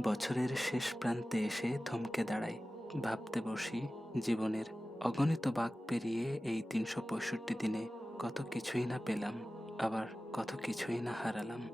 বছরের শেষ প্রান্তে এসে থমকে দাঁড়াই। ভাবতে বসি, জীবনের অগণিত বাঘ পেরিয়ে এই তিনশো পঁয়ষট্টি দিনে কত কিছুই না পেলাম, আবার কত কিছুই না হারালাম।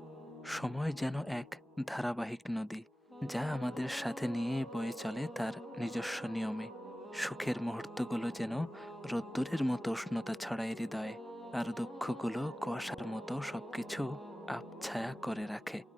সময় যেন এক ধারাবাহিক নদী, যা আমাদের সাথে নিয়ে বয়ে চলে তার নিজস্ব নিয়মে। সুখের মুহূর্তগুলো যেন রোদ্দুরের মতো উষ্ণতা ছড়ায় হৃদয়ে, আর দুঃখগুলো কুয়াশার মতো সবকিছু আবছায়া করে রাখে।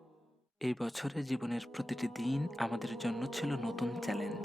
এই বছরে জীবনের প্রতিটি দিন আমাদের জন্য ছিল নতুন চ্যালেঞ্জ,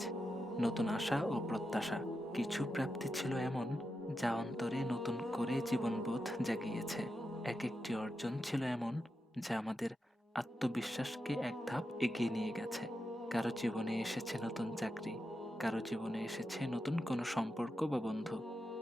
নতুন আশা ও প্রত্যাশা। কিছু প্রাপ্তি ছিল এমন যা অন্তরে নতুন করে জীবনবোধ জাগিয়েছে। এক একটি অর্জন ছিল এমন যা আমাদের আত্মবিশ্বাসকে এক ধাপ এগিয়ে নিয়ে গেছে। কারও জীবনে এসেছে নতুন চাকরি, কারও জীবনে এসেছে নতুন কোনো সম্পর্ক বা বন্ধু।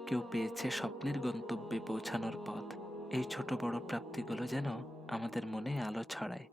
কেউ পেয়েছে স্বপ্নের গন্তব্যে পৌঁছানোর পথ। এই ছোট বড় প্রাপ্তিগুলো যেন আমাদের মনে আলো ছড়ায়।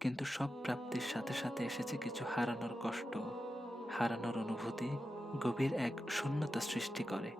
কিন্তু সব প্রাপ্তির সাথে সাথে এসেছে কিছু হারানোর কষ্ট, হারানোর অনুভূতি গভীর এক শূন্যতা সৃষ্টি করে।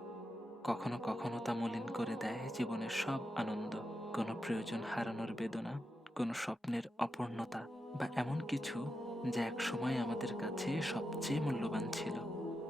কখনো কখনো তা মলিন করে দেয় জীবনের সব আনন্দ, কোনো প্রয়োজন হারানোর বেদনা, কোনো স্বপ্নের অপূর্ণতা বা এমন কিছু যা এক সময় আমাদের কাছে সবচেয়ে মূল্যবান ছিল।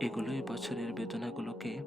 এগুলোই বছরের বেদনাগুলোকে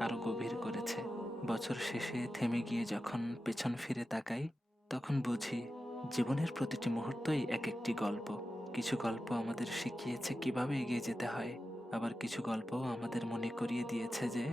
আরও গভীর করেছে। বছর শেষে থেমে গিয়ে যখন পেছন ফিরে তাকাই, তখন বুঝি জীবনের প্রতিটি মুহূর্তই এক একটি গল্প। কিছু গল্প আমাদের শিখিয়েছে কীভাবে এগিয়ে যেতে হয়। আবার কিছু গল্প আমাদের মনে করিয়ে দিয়েছে যে,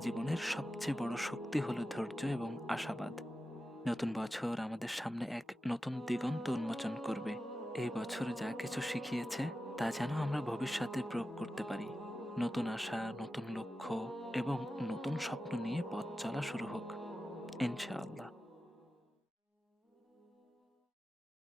জীবনের সবচেয়ে বড় শক্তি হলো ধৈর্য এবং আশাবাদ। নতুন বছর আমাদের সামনে এক নতুন দিগন্ত উন্মোচন করবে। এই বছর যা কিছু শিখিয়েছে, তা যেন আমরা ভবিষ্যতে প্রয়োগ করতে পারি। নতুন আশা, নতুন লক্ষ্য এবং নতুন স্বপ্ন নিয়ে পথ চলা শুরু হোক। ইনশাআল্লাহ।